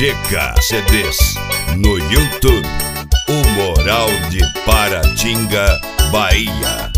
GK CDs no YouTube. O Moral de Paratinga, Bahia.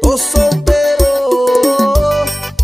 Tô solteiro,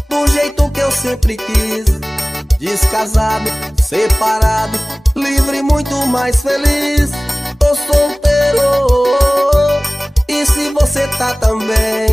do jeito que eu sempre quis. Descasado, separado, livre, muito mais feliz. Tá também?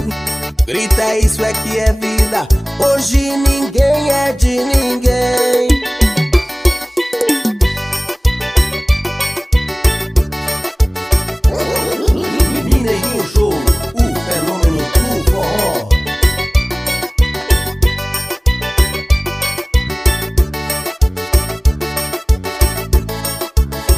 Grita, isso é que é vida. Hoje ninguém é de ninguém.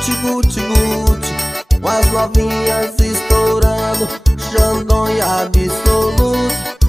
Guti, guti, guti. Com as novinhas estourando, Xandão absoluto.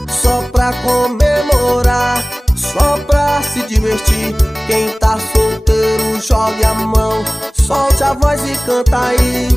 Só pra comemorar, só pra se divertir. Quem tá solteiro, jogue a mão, solte a voz e canta aí.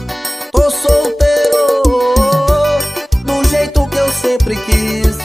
Tô solteiro, do jeito que eu sempre quis.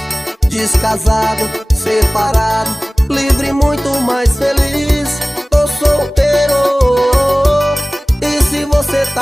Descasado, separado, livre, muito mais feliz.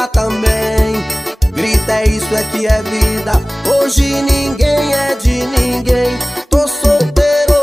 Também? Grita, é isso é que é vida. Hoje ninguém é de ninguém. Tô solteiro,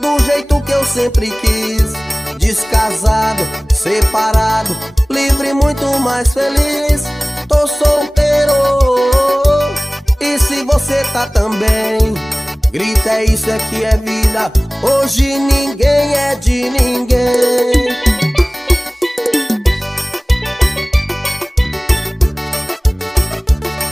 do jeito que eu sempre quis. Descasado, separado, livre, muito mais feliz. Tô solteiro, e se você tá também? Grita, é isso é que é vida. Hoje ninguém é de ninguém.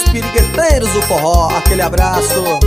Amigos pirigueteiros do forró, aquele abraço.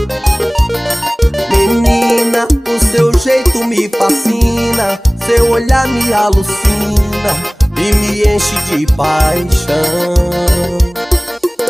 Menina, o seu jeito me fascina, seu olhar me alucina e me enche de paixão.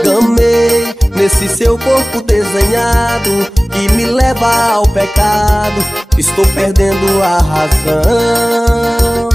Gamei nesse seu corpo desenhado que me leva ao pecado. Estou perdendo a razão.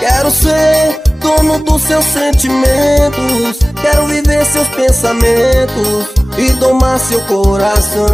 Quero ser dono dos seus sentimentos. Quero viver seus pensamentos e domar seu coração.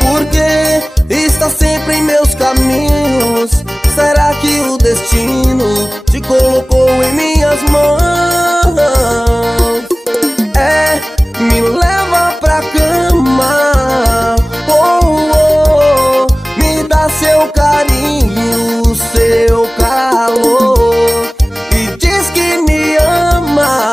Porque está sempre em meus caminhos. Será que o destino te colocou em minhas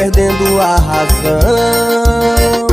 perdendo a razão.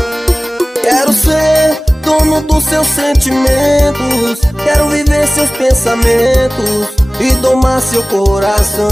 Quero ser dono dos seus sentimentos. Quero viver seus pensamentos E domar seu coração.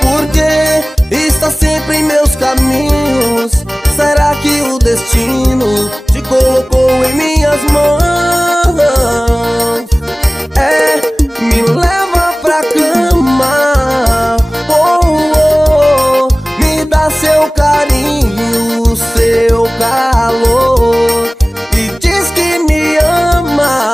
Porque está sempre em meus caminhos. Será que o destino te colocou em minhas mãos?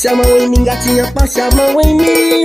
passe a mão em mim, gatinha, passe a mão em mim.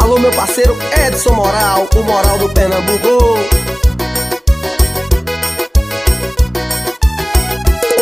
Alô, meu parceiro Edson Moral, o moral do Pernambuco.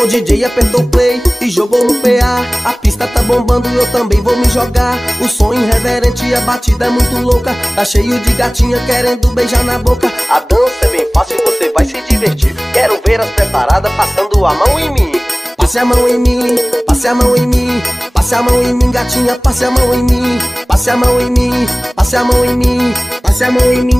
O DJ apertou play e jogou no PA. A pista tá bombando, e eu também vou me jogar. O som irreverente, a batida é muito louca. Tá cheio de gatinha querendo beijar na boca. A dança é bem fácil, e você vai se divertir. Quero ver as preparadas passando a mão em mim. Passe a mão em mim, passe a mão em mim, passe a mão em mim, gatinha, passe a mão em mim, passe a mão em mim, passe a mão em mim, passe a mão em mim,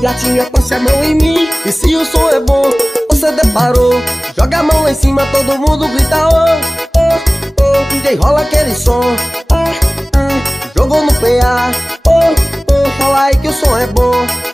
gatinha, passe a mão em mim. E se o som é bom, você deparou, joga a mão em cima, todo mundo grita oh, oh, oh, DJ rola aquele som, oh, oh, jogou no PA, oh, oh, fala aí que o som é bom,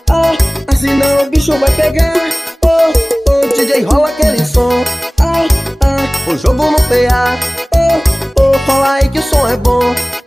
oh, assim não o bicho vai pegar, oh, oh, DJ rola aquele som, oh, o jogo no PA Oh, fala aí que o som é bom.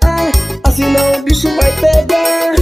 Ah, Assim não o bicho vai pegar.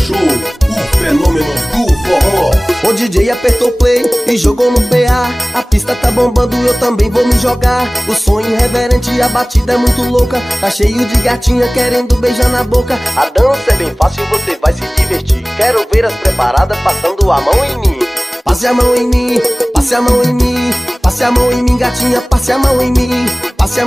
Show, o fenômeno do forró O DJ apertou play e jogou no PA A. Pista tá bombando, eu também vou me jogar. O som irreverente, a batida é muito louca. Tá cheio de gatinha querendo beijar na boca. A dança é bem fácil, você vai se divertir. Quero ver as preparadas passando a mão em mim Passe a mão em mim, passe a mão em mim Passe a mão em mim, gatinha, passe a mão em mim Passe a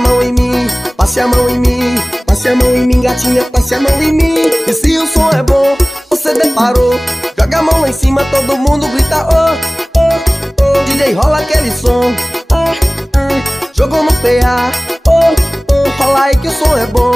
mão em mim, passe a mão em mim Passe a mão em mim, gatinha, passe a mão em mim. E se o som é bom, você deparou. Joga a mão lá em cima, todo mundo grita oh, oh, oh DJ rola aquele som. Ah, ah, Jogou no PA oh, oh, Rola aí que o som é bom.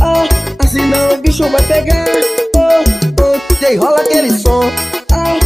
Ah, Assim não o bicho vai pegar. Oh, oh, DJ rola aquele som. Ah,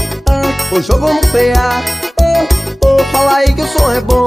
O jogo no PA oh, oh, Rola aí que o som é bom.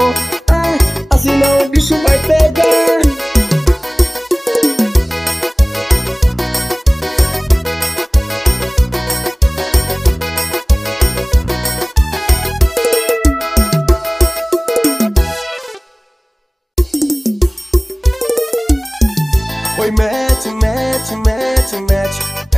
Ah, Assim não o bicho vai pegar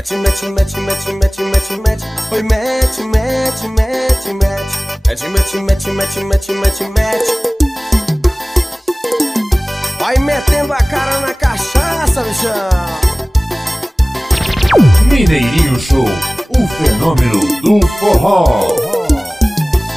mete Mete, mete, mete, mete, mete, mete, mete Oi, mete, mete, mete, mete Mete, mete, mete, mete, mete, mete, mete Vai metendo a cara na cachaça, bichão Mineirinho Show, o fenômeno do forró.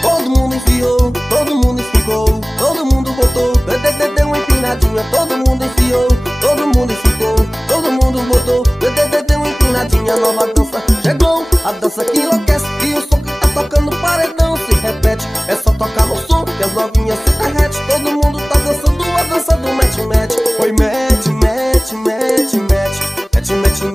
Todo mundo enfiou, todo mundo ficou, todo mundo botou, deu uma empinadinha, todo mundo enfiou, empinadinha, nova dança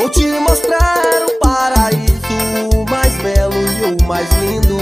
Vou te mostrar o paraíso o mais belo e o mais lindo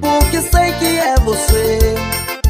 Porque sei que é você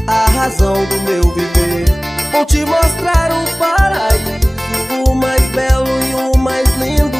a razão do meu viver. Vou te mostrar o paraíso o mais belo e o mais lindo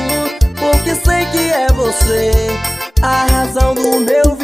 Porque sei que é você a razão do meu viver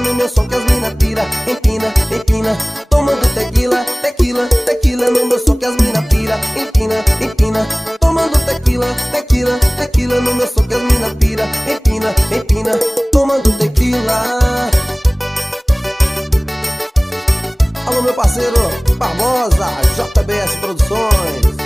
no meu som que as mina pira Empina, empina, tomando tequila, tequila, tequila no meu som que as mina pira, empina, empina. Tomando tequila, tequila, tequila no meu som que as mina pira, empina, empina. Tomando tequila. Alô meu parceiro Barbosa, JBS Produções.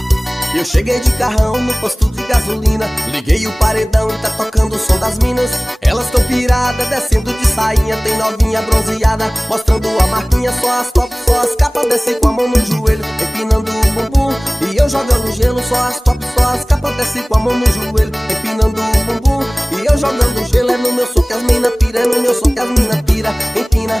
Eu cheguei de carrão no posto gasolina. Liguei o paredão e tá tocando o som das minas. Elas tão piradas, descendo de sainha. Tem novinha bronzeada, mostrando a marquinha. Só as top, só as capas, descem com a mão no joelho Empinando o bumbum. E eu jogando gelo Só as top, só as capas, descem com a mão no joelho Empinando o bumbum. E eu jogando gelo É no meu som que as mina pira, é no meu som que as mina pira. Empina,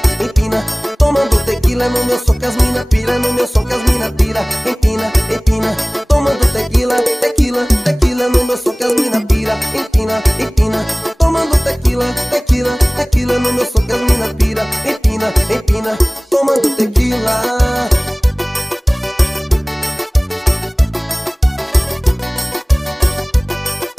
empina, tomando tequila É no meu som que as mina pira, é no meu som que as mina pira. Empina, empina, tequila, tequila, tequila No meu som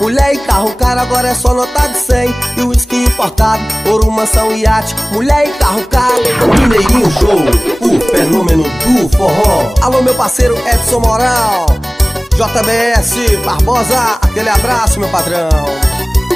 mulher e carro caro Agora é só nota de 100 e o uísque importado Por uma mansão e iate, mulher e carro caro Mineirinho Show, o fenômeno do forró. Alô meu parceiro Edson Moral. JBS Barbosa, aquele abraço meu padrão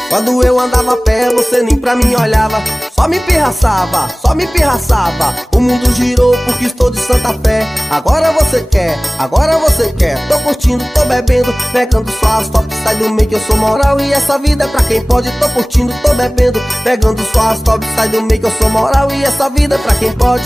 quando eu andava a pé, você nem pra mim olhava. Só me pirraçava, só me pirraçava. O mundo girou porque estou de Santa Fé. Agora você quer, agora você quer. Tô curtindo, tô bebendo, pegando só as top Sai do meio que eu sou moral e essa vida é pra quem pode. Tô curtindo, tô bebendo, pegando só as top Sai do meio que eu sou moral e essa vida é pra quem pode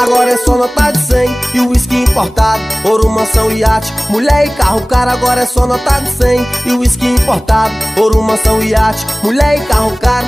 Agora é só nota de 100 e o uísque importado. Ouro, mansão, iate, mulher e carro caro Agora é só nota de 100 e o uísque importado. Ouro, mansão, iate, mulher e carro caro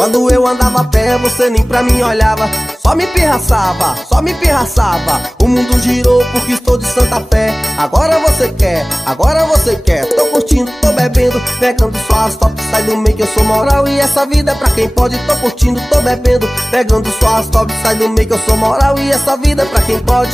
Quando eu andava a pé, você nem pra mim olhava. Só me pirraçava, só me pirraçava. O mundo girou porque estou de Santa Fé. Agora você quer, agora você quer. Tô curtindo, tô bebendo, pegando só as top Sai do meio que eu sou moral e essa vida é pra quem pode. Tô curtindo, tô bebendo, pegando só as top Sai do meio que eu sou moral e essa vida é pra quem pode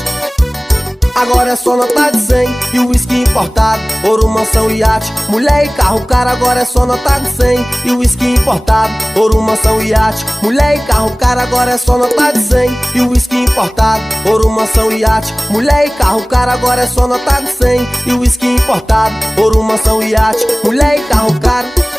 Agora é só nota de 100 e o whisky importado. Ouro, mansão, iate, mulher e carro Cara, agora é só nota de 100 e o whisky importado. Ouro, mansão, iate, mulher e carro Cara, agora é só nota de 100 e o whisky importado. Ouro, mansão, iate, mulher e carro Cara, agora é só nota de 100 e o whisky importado. Ouro, mansão, iate, mulher e carro Cara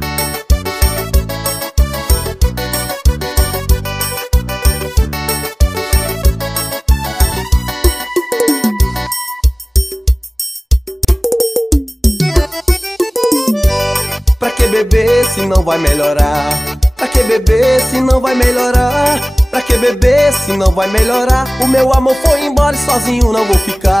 beber se não vai melhorar? Pra que beber se não vai melhorar? Pra que beber se não vai melhorar? O meu amor foi embora e sozinho não vou ficar.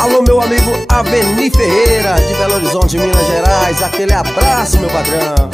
Alô, meu amigo Aveni Ferreira, de Belo Horizonte, Minas Gerais. Aquele abraço, meu padrão.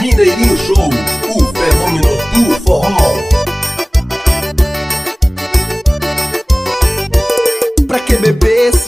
Mineirinho Show, o fenômeno do forró.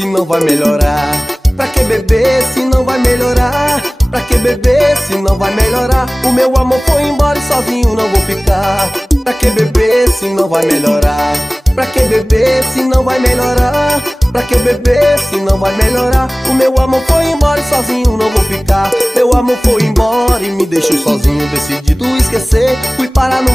Se não vai melhorar? Pra que beber se não vai melhorar? Pra que beber se não vai melhorar? O meu amor foi embora e sozinho não vou ficar. Pra que beber se não vai melhorar? Pra que beber se não vai melhorar? Pra que beber se não vai melhorar? O meu amor foi embora e sozinho não vou ficar. Meu amor foi embora e me deixou sozinho. Decidido esquecer, fui parar num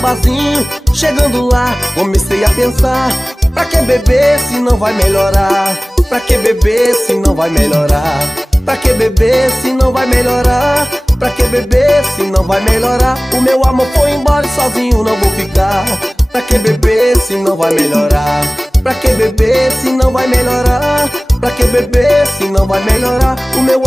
barzinho. Chegando lá, comecei a pensar. Pra que beber se não vai melhorar? Pra que beber se não vai melhorar? Pra que beber se não vai melhorar? Pra que beber se não vai melhorar? O meu amor foi embora e sozinho não vou ficar. Pra que beber se não vai melhorar? Pra que beber se não vai melhorar? Pra que beber se não vai melhorar? O meu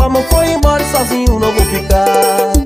amor foi embora e sozinho não vou ficar.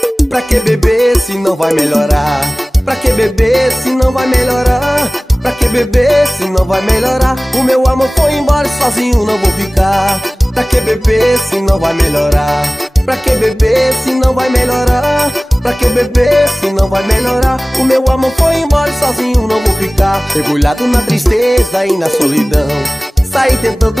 Que beber se não vai melhorar? Pra que beber se não vai melhorar? Pra que beber se não vai melhorar? O meu amor foi embora e sozinho não vou ficar. Pra que beber se não vai melhorar? Pra que beber se não vai melhorar? Pra que beber se não vai melhorar? O meu amor foi embora e sozinho não vou ficar. Mergulhado na tristeza e na solidão. Saí tentando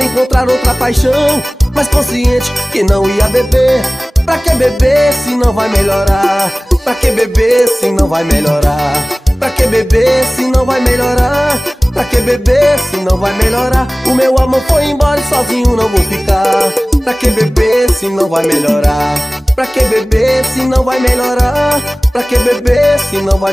encontrar outra paixão, mas consciente que não ia beber. Pra que beber se não vai melhorar? Pra que beber se não vai melhorar? Pra que beber se não vai melhorar? Pra que beber se não vai melhorar? O meu amor foi embora e sozinho não vou ficar. Pra que beber se não vai melhorar? Pra que beber se não vai melhorar? Pra que beber se não vai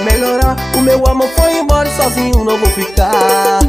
melhorar? O meu amor foi embora e sozinho não vou ficar.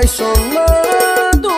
Louco apaixonado.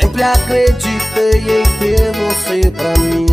Sempre acreditei em ter você pra mim.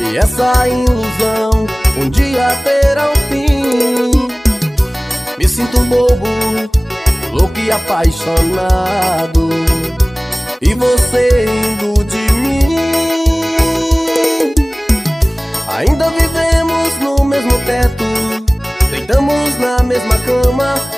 E essa ilusão um dia terá um fim. Me sinto bobo, louco e apaixonado. E você indo de mim. Ainda vivemos no mesmo teto, deitamos na mesma cama.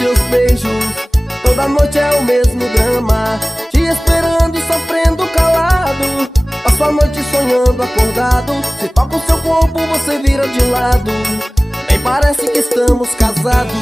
Seus beijos. Toda noite é o mesmo drama, te esperando e sofrendo calado. Passo a noite sonhando acordado Se toca o seu corpo você vira de lado Nem parece que estamos casados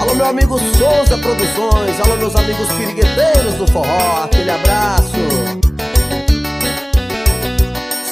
Alô, meu amigo Souza Produções. Alô, meus amigos pirigueteiros do forró. Aquele abraço.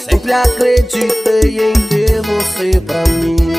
Sempre acreditei em ter você pra mim.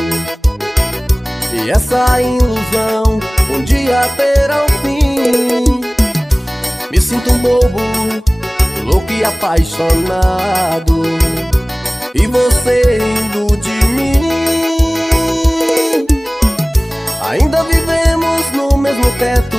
E essa ilusão um dia terá um fim. Me sinto um bobo, louco e apaixonado. E você indo de mim. Ainda vivemos no mesmo teto.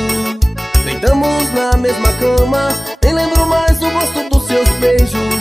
Deitamos na mesma cama. Nem lembro mais o gosto dos seus beijos.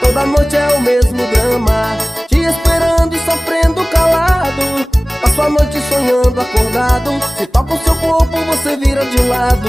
Toda noite é o mesmo drama. Te esperando e sofrendo calado. Passo a noite sonhando acordado Se toca o seu corpo você vira de lado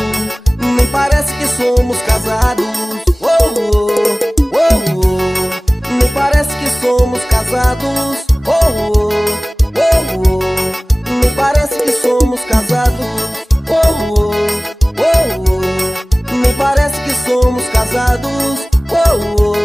Nem parece que somos casados oh, oh, oh, oh. Nem parece que somos casados oh, oh, oh, oh. Nem parece que somos casados oh, oh, oh, oh. Nem parece que somos casados oh, oh,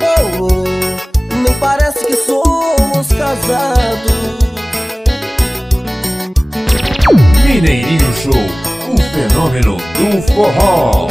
oh, oh. Nem parece que somos casados Mineirinho Show, o fenômeno do forró.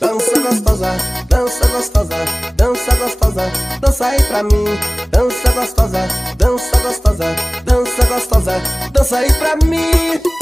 Dança gostosa, dança gostosa, dança gostosa, dança aí pra mim. Dança gostosa, dança gostosa, dança gostosa, dança aí pra mim.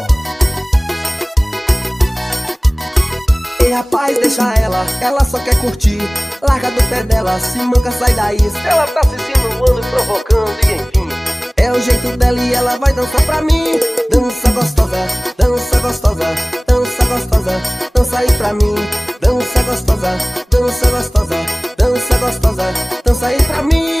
Deixa ela, só quer curtir. Larga do pé dela, se manca, sai daí. Ela tá se insinuando e provocando, e enfim. É o jeito dela e ela vai dançar pra mim. Dança gostosa, dança gostosa, dança gostosa, dança aí pra mim. Dança gostosa, dança gostosa, dança gostosa, dança aí pra mim.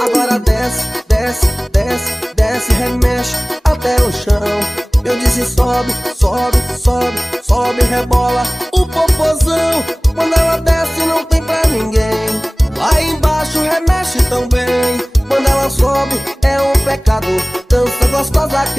Agora desce, desce, desce, desce, remexe até o chão. Eu disse sobe, sobe, sobe, sobe, rebola o popozão.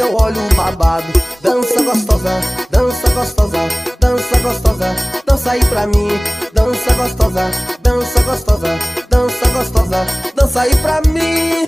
Eu olho o babado. Dança gostosa, dança gostosa, dança gostosa, dança aí pra mim. Dança gostosa, dança gostosa, dança gostosa, dança aí pra mim.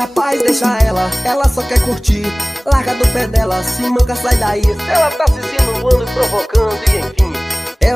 Rapaz, deixa ela, ela só quer curtir Larga do pé dela, se manca, sai daí Ela tá se insinuando e provocando, e enfim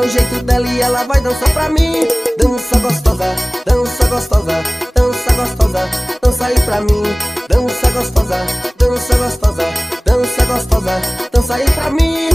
o jeito dela e ela vai dançar pra mim Dança gostosa, dança gostosa, dança gostosa Dança aí pra mim Dança gostosa, dança gostosa, dança gostosa Dança aí pra mim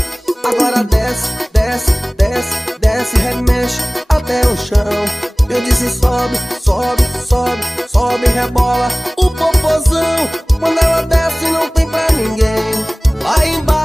Agora desce, desce, desce, desce, remexe até o chão eu disse sobe, sobe, sobe, sobe, rebola o popozão. Quando ela desce não tem pra ninguém. Lá embaixo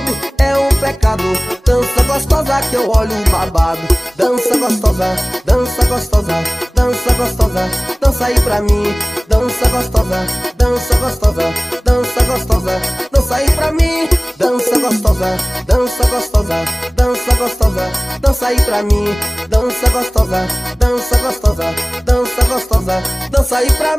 sobe é um pecado. Dança gostosa que eu olho babado. Dança gostosa, dança gostosa, dança gostosa, dança aí pra mim. Dança gostosa, dança gostosa, dança gostosa, dança aí pra mim. Dança gostosa, dança gostosa, dança gostosa, dança aí pra mim. Dança gostosa, dança gostosa, dança gostosa, dança aí pra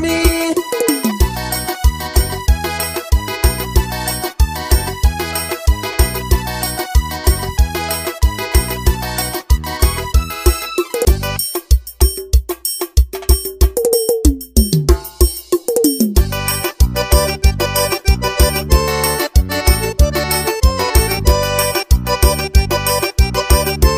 mim.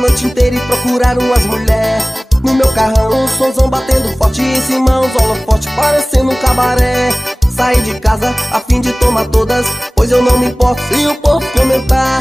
Noite inteira e procurar umas mulher. No meu carrão, um somzão batendo forte Em cima uns holofote parecendo um cabaré. Saí de casa a fim de tomar todas Pois eu não me importo se o povo comentar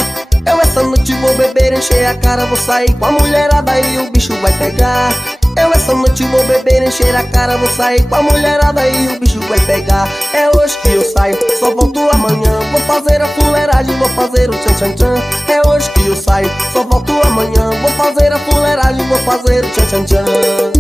noite vou beber, encher a cara Vou sair com a mulherada e o bicho vai pegar. Eu essa noite vou beber, encher a cara Vou sair com a mulherada e o bicho vai pegar. É hoje que eu saio, só volto amanhã. Vou fazer a fuleiragem, vou fazer o tchan tchan tchan. É hoje que eu saio, só volto amanhã. Vou fazer a fuleiragem, vou fazer o tchan tchan tchan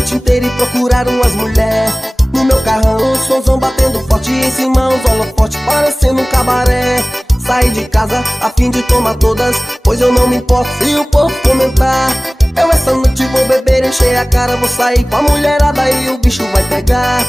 noite inteira e procurar umas mulher. No meu carrão, somzão batendo forte Em cima uns holofote parecendo um cabaré. Saí de casa a fim de tomar todas Pois eu não me importo se o povo comentar. Eu essa noite vou beber, encher a cara Vou sair com a mulherada e o bicho vai pegar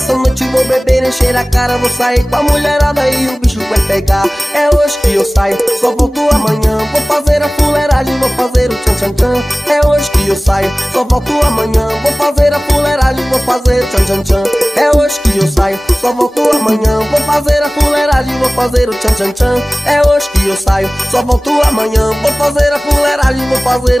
essa noite vou beber, encher a cara Vou sair com a mulherada e o bicho vai pegar. É hoje que eu saio, só volto amanhã. Vou fazer a fuleiragem, vou fazer o tchan tchan tchan. É hoje que eu saio, só volto amanhã. Vou fazer a fuleiragem, vou fazer o tchan tchan tchan. É hoje que eu saio, só volto amanhã. Vou fazer a fuleiragem, vou fazer o tchan tchan tchan. É hoje que eu saio, só volto amanhã. Vou fazer a fuleiragem, vou fazer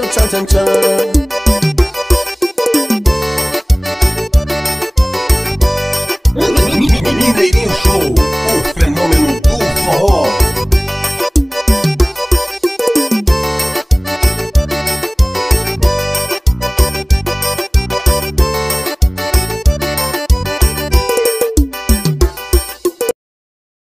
o tchan tchan tchan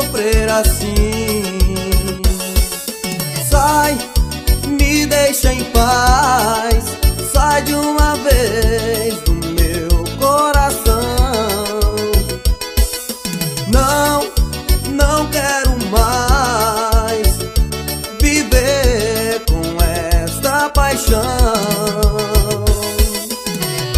sofrer assim. Sai,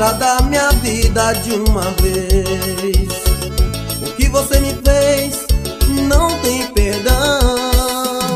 Embora da minha vida de uma vez. O que você me fez não tem perdão.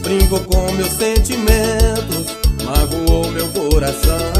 Brincou com meus sentimentos, magoou meu coração.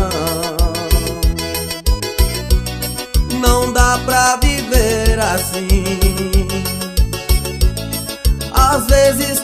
Não dá pra viver assim Às vezes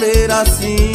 sofrer assim?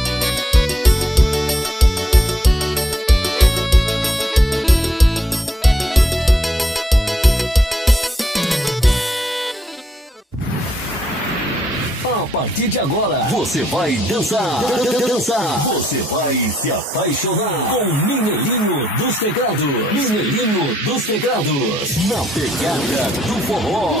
Você vai dançar, dançar. Você vai se apaixonar com Mineirinho dos Teclados. Mineirinho dos Teclados. Na pegada do forró.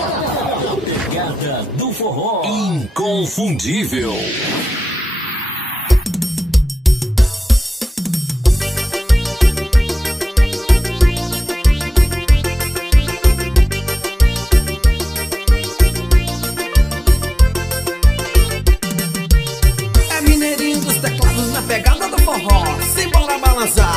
Na pegada do forró. Inconfundível.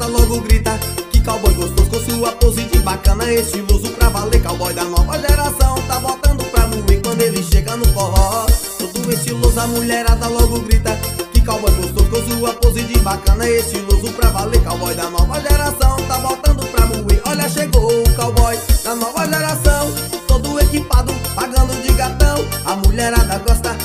da logo grita Que cowboy gostoso com sua pose de bacana. Estiloso pra valer, cowboy da nova geração. Tá botando pra moer quando ele chega no forró. Todo estiloso a mulherada logo grita Que cowboy gostoso com sua pose de bacana. Estiloso pra valer, cowboy da nova geração. Tá botando pra moer, olha chegou o cowboy da nova geração. Todo equipado, pagando de gatão. A mulherada gosta,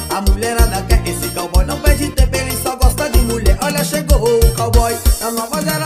a mulherada quer. Esse cowboy não perde tempo, ele só gosta de mulher. Olha chegou o cowboy da nova geração.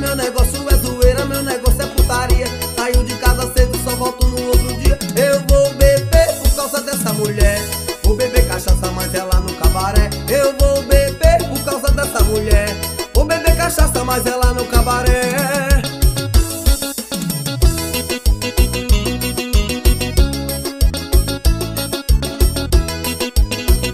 Meu negócio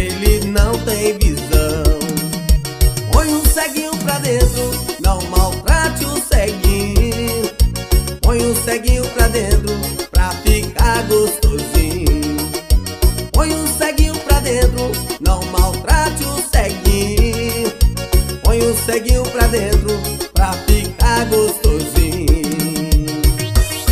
Ele não tem visão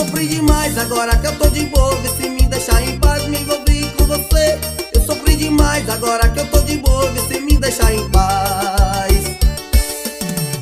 sofri demais Agora que eu tô de boa, vê se me deixar em paz Me envolvi com você, eu sofri demais Agora que eu tô de boa, vê se me deixar em paz.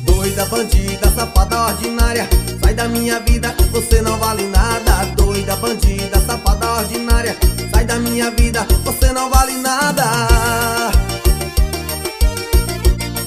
Doida, bandida, safada ordinária Sai da minha vida, você não vale nada. Doida, bandida, safada ordinária Sai da minha vida, você não vale nada.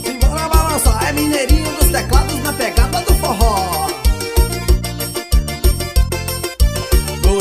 Simbora balançar, é mineirinho dos teclados na pegada do forró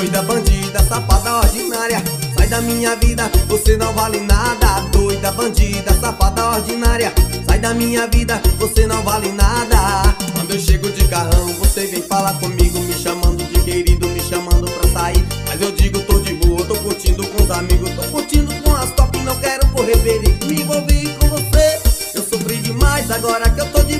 Doida, bandida, safada ordinária. Sai da minha vida, você não vale nada. Doida, bandida, safada ordinária. Sai da minha vida, você não vale nada. Quando eu chego de carrão, você vem falar comigo Me chamando de querido, me chamando pra sair. Mas eu digo, tô de boa, tô curtindo com os amigos Tô curtindo com as top, não quero correr perigo Me envolvi com você, eu sofri demais Agora que eu tô de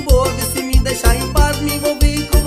boa, vê se me deixar em paz Me envolvi com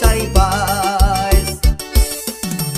deixar em paz.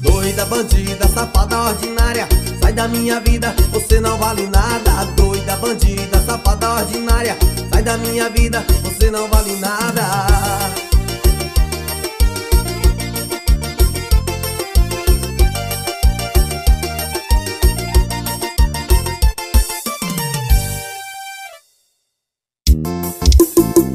Doida, bandida, safada ordinária Sai da minha vida, você não vale nada. Doida, bandida, safada ordinária Sai da minha vida, você não vale nada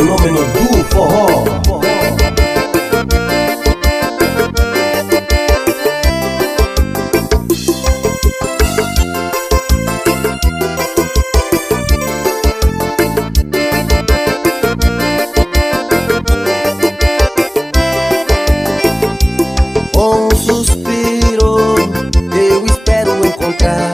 o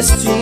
destino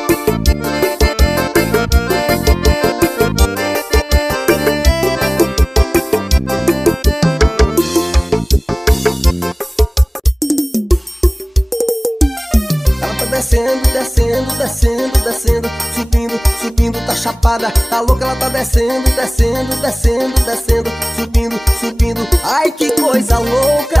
descendo, descendo, descendo, descendo, subindo, subindo, tá chapada, tá louca, ela tá descendo, descendo, descendo, descendo, subindo, subindo, ai que coisa louca.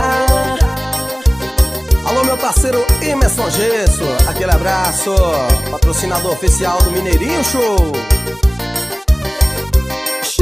Alô meu parceiro Emerson Gesso, aquele abraço, patrocinador oficial do Mineirinho Show.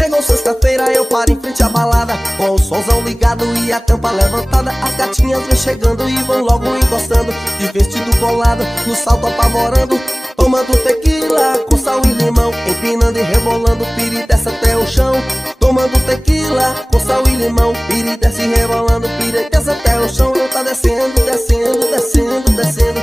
Chegou sexta-feira, eu paro em frente à balada Com o somzão ligado e a tampa levantada. As gatinhas vêm chegando e vão logo encostando De vestido colado, no salto apavorando Tomando tequila com sal e limão Empinando e rebolando, piri desce até o chão. Tomando tequila com sal e limão Piri desce rebolando, piri desce até o chão. Eu tá descendo, descendo, descendo, descendo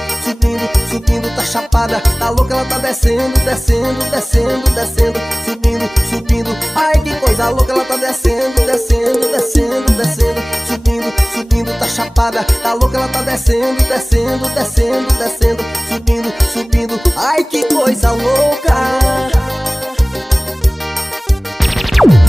chapada. Tá louca, ela tá descendo, descendo, descendo, descendo Subindo, subindo. Ai que coisa louca, ela tá descendo, descendo, descendo, descendo Subindo, subindo, tá chapada. Tá louca, ela tá descendo, descendo, descendo, descendo Subindo, subindo. Ai que coisa louca.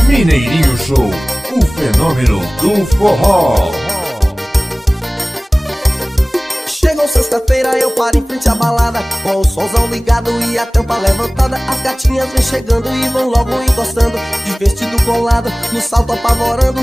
Mineirinho Show, o fenômeno do forró. Sexta-feira, eu paro em frente à balada Com o somzão ligado e a tampa levantada. As gatinhas vêm chegando e vão logo encostando De vestido colado, no salto apavorando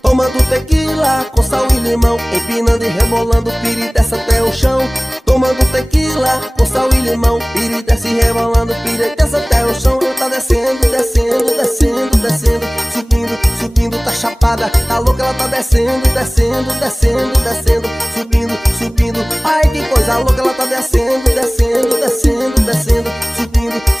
Tomando tequila com sal e limão Empinando e rebolando, piri desce até o chão. Tomando tequila com sal e limão Piri desce rebolando, piri desce até o chão. Tá descendo, descendo, descendo, descendo Subindo, subindo, tá chapada Tá louca, ela tá descendo, descendo, descendo, descendo Subindo, subindo. Ai que coisa louca, ela tá descendo, descendo, descendo, descendo Subindo,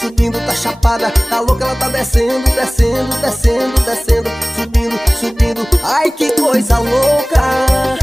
subindo, tá chapada. Tá louca, ela tá descendo, descendo, descendo, descendo Subindo, subindo. Ai que coisa louca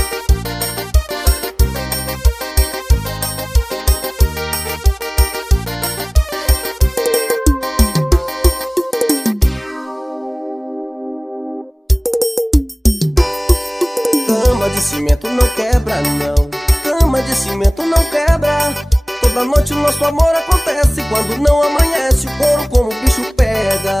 cimento não quebra, não. Cama de cimento não quebra. Toda noite o nosso amor acontece. Quando não amanhece, o couro como o bicho pega.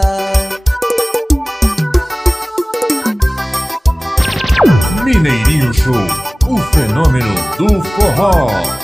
Mineirinho Show, o fenômeno do forró.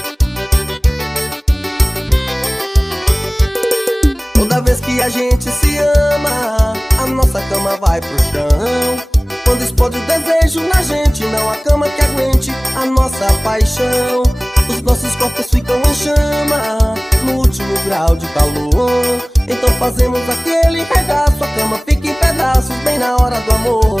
Explode o desejo na gente, não há cama que aguente a nossa paixão. Os nossos corpos ficam em chama, no último grau de calor. Então fazemos aquele regaço, a cama fica em pedaços, bem na hora do amor.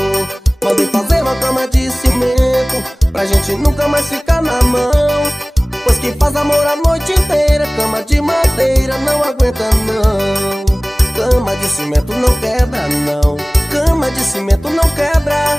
Mandei fazer uma cama de cimento, pra gente nunca mais ficar na mão. Pois quem faz amor a noite inteira Cama de madeira não aguenta não Cama de cimento não quebra não Cama de cimento não quebra.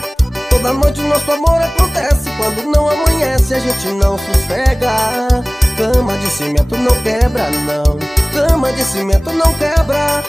Toda noite o nosso amor acontece. Quando não amanhece a gente não sossega. Cama de cimento não quebra não. Cama de cimento não quebra.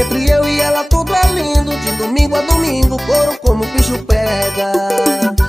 Entre eu e ela tudo é lindo. De domingo a domingo couro como o bicho pega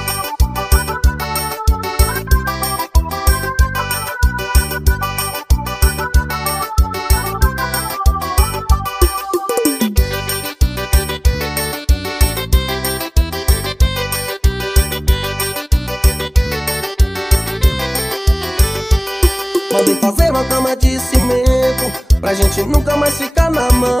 Pra gente nunca mais ficar na mão.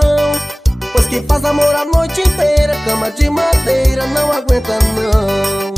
Pois quem faz amor a noite inteira Cama de madeira não aguenta não.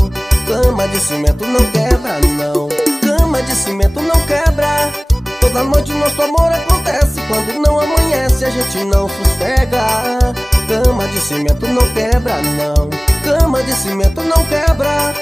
Cama de cimento não quebra não. Cama de cimento não quebra. Toda noite nosso amor acontece. Quando não amanhece a gente não sossega. Cama de cimento não quebra não. Cama de cimento não quebra.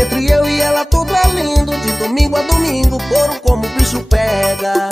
Entre eu e ela tudo é lindo. De domingo a domingo, couro como o bicho pega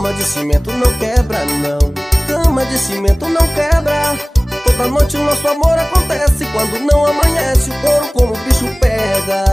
Cama de cimento não quebra não. Cama de cimento não quebra. Toda noite o nosso amor acontece. Quando não amanhece, o couro como o bicho pega.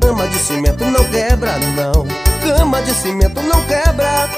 Cama de cimento não quebra não. Cama de cimento não quebra.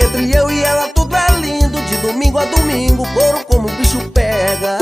Entre eu e ela tudo é lindo. De domingo a domingo, couro como o bicho pega